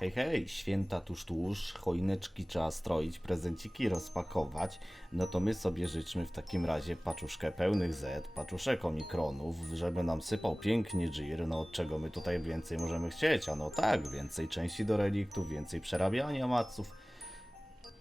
Hej, hej, święta tuż, tuż, choineczki trzeba stroić, prezenciki rozpakować. No to my sobie życzmy w takim razie paczuszkę pełnych Z, paczuszek omikronów, żeby nam sypał pięknie Jir, no od czego my tutaj więcej możemy chcieć? A no tak, więcej części do reliktów, więcej przerabiania maców.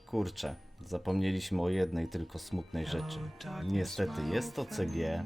Kurczę, zapomnieliśmy o jednej tylko smutnej rzeczy. Niestety jest to CG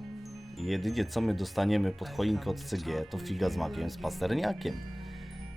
i jedynie co my dostaniemy pod choinkę od CG to figa z makiem z pasterniakiem.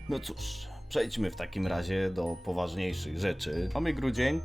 No cóż, przejdźmy w takim razie do poważniejszych rzeczy. Mamy grudzień,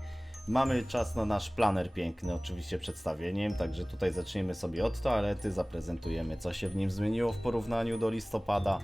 mamy czas na nasz planer piękny, oczywiście przedstawieniem, także tutaj zaczniemy sobie od toalety, zaprezentujemy co się w nim zmieniło w porównaniu do listopada,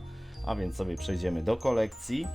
a więc sobie przejdziemy do kolekcji.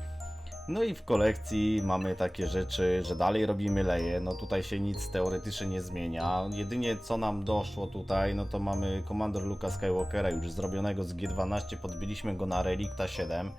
No i w kolekcji mamy takie rzeczy, że dalej robimy leje, no tutaj się nic teoretycznie nie zmienia. Jedynie co nam doszło tutaj, no to mamy Commander Luka Skywalkera już zrobionego z G12, podbiliśmy go na Relikta 7.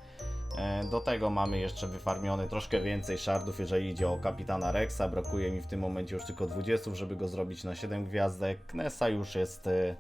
E, Do tego mamy jeszcze wyfarmione troszkę więcej shardów, jeżeli idzie o kapitana Rexa. Brakuje mi w tym momencie już tylko 20, żeby go zrobić na 7 gwiazdek. Knesa już jest e,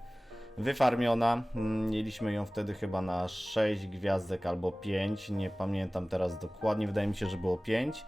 wyfarmiona. Mm, Mieliśmy ją wtedy chyba na 6 gwiazdek albo 5. Nie pamiętam teraz dokładnie, wydaje mi się, że było 5.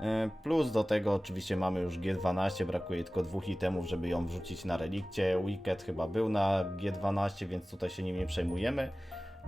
E, Plus do tego oczywiście mamy już G12, brakuje tylko dwóch itemów, żeby ją wrzucić na relikcie. Wicked chyba był na G12, więc tutaj się nim nie przejmujemy.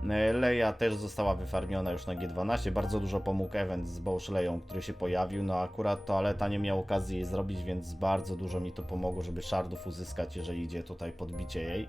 E, Leia też została wyfarmiona już na G12. Bardzo dużo pomógł event z Bosch Leją, który się pojawił. No akurat toaleta nie miał okazji jej zrobić, więc bardzo dużo mi to pomogło, żeby shardów uzyskać, jeżeli idzie tutaj podbicie jej.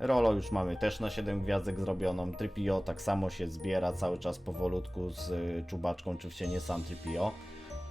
Rolo już mamy też na 7 gwiazdek zrobioną. Trypio tak samo się zbiera cały czas powolutku z y, czubaczką, oczywiście nie sam Trypio.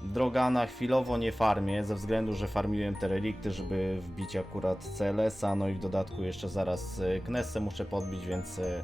Drogana chwilowo nie farmię, ze względu, że farmiłem te relikty, żeby wbić akurat CLS-a, no i w dodatku jeszcze zaraz y, Knessę muszę podbić, więc y,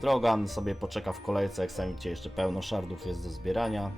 Drogan sobie poczeka w kolejce, jak sami widzicie, jeszcze pełno shardów jest do zbierania.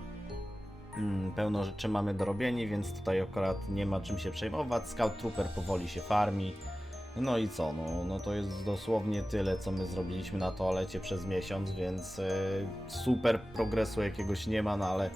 Mm, Pełno rzeczy mamy do robienia, więc tutaj akurat nie ma czym się przejmować. Scout Trooper powoli się farmi. No i co, no, no to jest dosłownie tyle, co my zrobiliśmy na toalecie przez miesiąc, więc e, super progresu jakiegoś nie ma, no ale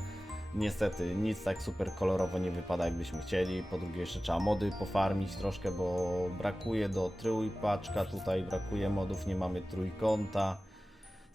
niestety nic tak super kolorowo nie wypada jakbyśmy chcieli. Po drugie jeszcze trzeba mody pofarmić troszkę, bo brakuje do trójpaczka, tutaj brakuje modów, nie mamy trójkąta.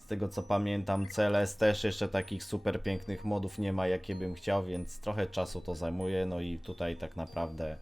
Z tego co pamiętam, CLS też jeszcze takich super pięknych modów nie ma, jakie bym chciał, więc trochę czasu to zajmuje. No i tutaj tak naprawdę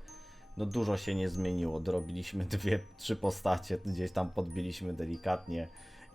no dużo się nie zmieniło. Dorobiliśmy dwie, trzy postacie, gdzieś tam podbiliśmy delikatnie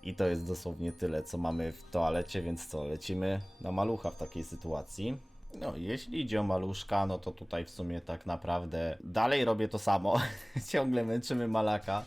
i to jest dosłownie tyle, co mamy w toalecie, więc co, lecimy na malucha w takiej sytuacji. No, jeśli idzie o maluszka, no to tutaj w sumie tak naprawdę dalej robię to samo. Ciągle męczymy malaka.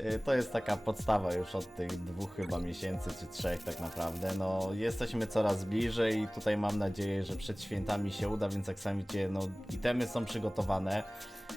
Y, To jest taka podstawa już od tych dwóch chyba miesięcy czy trzech tak naprawdę. No jesteśmy coraz bliżej i tutaj mam nadzieję, że przed świętami się uda, więc jak sami widzicie, no itemy są przygotowane.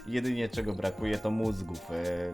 Jedynie czego brakuje to mózgów. Y,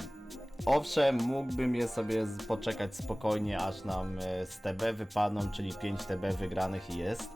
Owszem, mógłbym je sobie poczekać spokojnie, aż nam y, z TB wypadną, czyli 5 TB wygranych jest.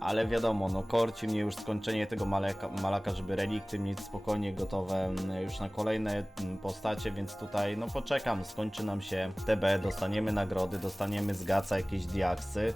Ale wiadomo, no korci mnie już skończenie tego malaka, żeby relikty mieć spokojnie gotowe mm, już na kolejne mm, postacie, więc tutaj no poczekam, skończy nam się TB, dostaniemy nagrody, dostaniemy z Gaca jakieś diaksy.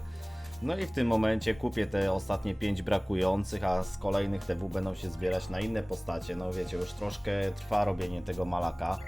No i w tym momencie kupię te ostatnie 5 brakujących, a z kolejnych TW będą się zbierać na inne postacie. No wiecie, już troszkę trwa robienie tego malaka.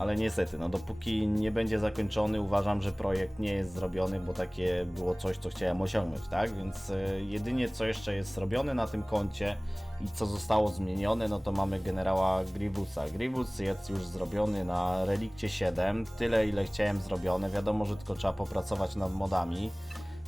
Ale niestety, no dopóki nie będzie zakończony, uważam, że projekt nie jest zrobiony, bo takie było coś, co chciałem osiągnąć, tak? Więc e, jedynie co jeszcze jest zrobione na tym koncie i co zostało zmienione, no to mamy generała Grievousa. Grievous jest już zrobiony na Relikcie 7, tyle ile chciałem zrobione, wiadomo, że tylko trzeba popracować nad modami.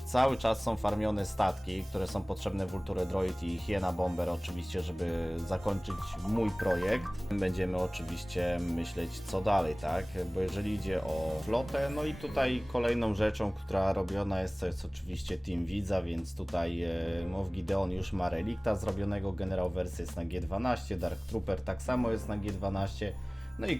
Cały czas są farmione statki, które są potrzebne w Ultra Droid i Hiena Bomber oczywiście, żeby zakończyć mój projekt. Będziemy oczywiście myśleć co dalej, tak? Bo jeżeli idzie o flotę, no i tutaj kolejną rzeczą, która robiona jest, to jest oczywiście Team Widza, więc tutaj e, Mow Gideon już ma relikta zrobionego, generał wersja jest na G12, Dark Trooper tak samo jest na G12. No i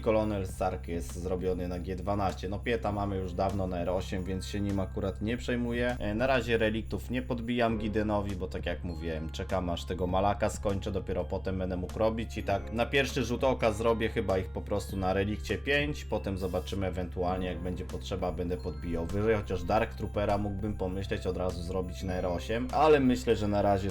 Colonel Stark jest zrobiony na G12. No Pieta mamy już dawno na R8, więc się nim akurat nie przejmuję. E, Na razie reliktów nie podbijam Gidenowi, bo tak jak mówiłem, czekam aż tego Malaka skończę, dopiero potem będę mógł robić i tak na pierwszy rzut oka zrobię chyba ich po prostu na relikcie 5, potem zobaczymy ewentualnie jak będzie potrzeba, będę podbijał wyżej, chociaż Dark Troopera mógłbym pomyśleć od razu zrobić na R8, ale myślę, że na razie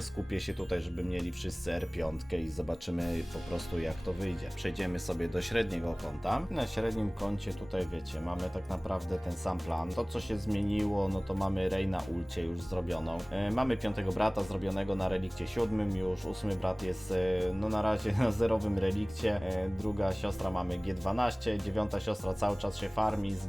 skupię się tutaj, żeby mieli wszyscy R5 i zobaczymy po prostu jak to wyjdzie. Przejdziemy sobie do średniej średniego kąta. Na średnim kącie tutaj wiecie, mamy tak naprawdę ten sam plan. To co się zmieniło, no to mamy Rey na ulcie już zrobioną. E, mamy piątego brata zrobionego na relikcie siódmym już. Ósmy brat jest e, no na razie na zerowym relikcie. E, druga siostra mamy G12, dziewiąta siostra cały czas się farmi, z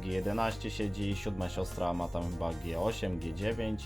G11 siedzi, siódma siostra ma tam chyba G8, G9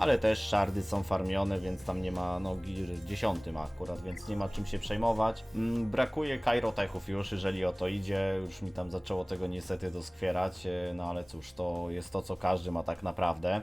ale też szardy są farmione, więc tam nie ma, no gir 10 ma akurat, więc nie ma czym się przejmować. Mm, brakuje kairotechów już, jeżeli o to idzie, już mi tam zaczęło tego niestety doskwierać, e, no ale cóż, to jest to, co każdy ma tak naprawdę.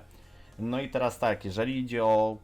No i teraz tak, jeżeli idzie o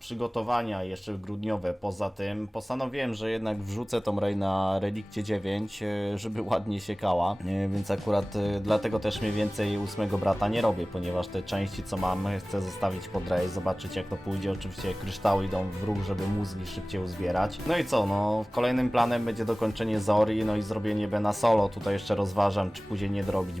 przygotowania jeszcze grudniowe, poza tym postanowiłem, że jednak wrzucę tą Rey na Relikcie 9, e, żeby ładnie siekała, e, więc akurat e, dlatego też mniej więcej ósmego brata nie robię, ponieważ te części co mam chcę zostawić pod Rey, zobaczyć jak to pójdzie, oczywiście kryształy idą w ruch, żeby mózgi szybciej uzbierać. No i co, no kolejnym planem będzie dokończenie Zori, no i zrobienie Bena Solo, tutaj jeszcze rozważam, czy później nie dorobić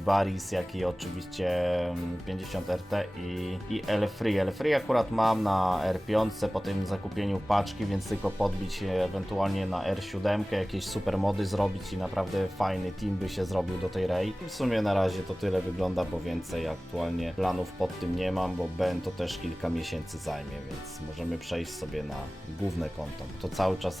Baris, jak i oczywiście mm, 50 RT i, i L-Free. L-Free akurat mam na R5 po tym zakupieniu paczki, więc tylko podbić ewentualnie na R7, jakieś super mody zrobić i naprawdę fajny team by się zrobił do tej Rey. W sumie na razie to tyle wygląda, bo więcej aktualnie planów pod tym nie mam, bo Ben to też kilka miesięcy zajmie, więc możemy przejść sobie na główne konto. To cały czas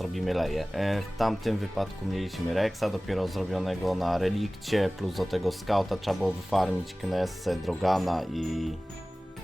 robimy leje. E, w tamtym wypadku mieliśmy Rexa, dopiero zrobionego na relikcie, plus do tego Scouta trzeba było wyfarmić Knessę, Drogana i,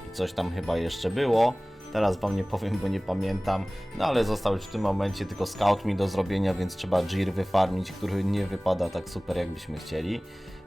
i coś tam chyba jeszcze było. Teraz wam nie powiem, bo nie pamiętam. No ale został już w tym momencie tylko scout mi do zrobienia, więc trzeba Jir wyfarmić, który nie wypada tak super jakbyśmy chcieli.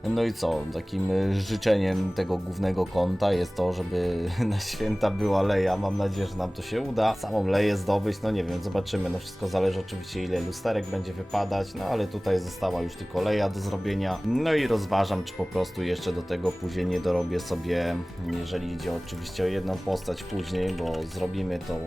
No i co, takim y, życzeniem tego głównego konta jest to, żeby na święta była Leja. Mam nadzieję, że nam to się uda. Samą Leję zdobyć, no nie wiem, zobaczymy. No wszystko zależy oczywiście ile lusterek będzie wypadać, no ale tutaj została już tylko Leja do zrobienia. No i rozważam, czy po prostu jeszcze do tego później nie dorobię sobie, jeżeli idzie oczywiście o jedną postać później, bo zrobimy to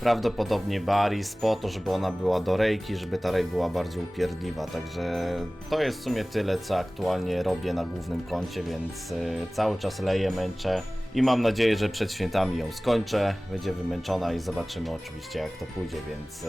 prawdopodobnie Baris po to, żeby ona była do rejki, żeby ta rej była bardziej upierdliwa, także to jest w sumie tyle, co aktualnie robię na głównym koncie, więc y, cały czas leję, męczę i mam nadzieję, że przed świętami ją skończę, będzie wymęczona i zobaczymy oczywiście jak to pójdzie, więc y,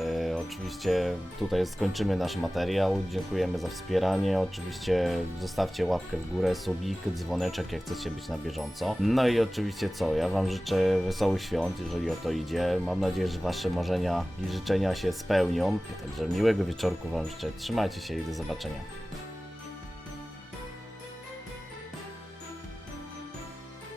oczywiście tutaj skończymy nasz materiał, dziękujemy za wspieranie, oczywiście zostawcie łapkę w górę, subik, dzwoneczek jak chcecie być na bieżąco, no i oczywiście co, ja Wam życzę wesołych świąt, jeżeli o to idzie, mam nadzieję, że Wasze marzenia i życzenia się spełnią, także miłego wieczorku Wam życzę, trzymajcie się i do zobaczenia.